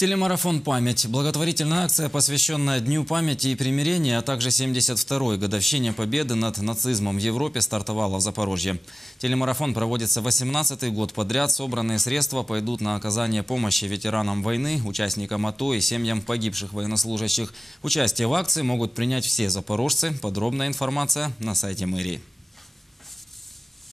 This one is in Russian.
Телемарафон «Память» – благотворительная акция, посвященная Дню памяти и примирения, а также 72-й годовщине победы над нацизмом в Европе стартовала в Запорожье. Телемарафон проводится 18-й год подряд. Собранные средства пойдут на оказание помощи ветеранам войны, участникам АТО и семьям погибших военнослужащих. Участие в акции могут принять все запорожцы. Подробная информация на сайте мэрии.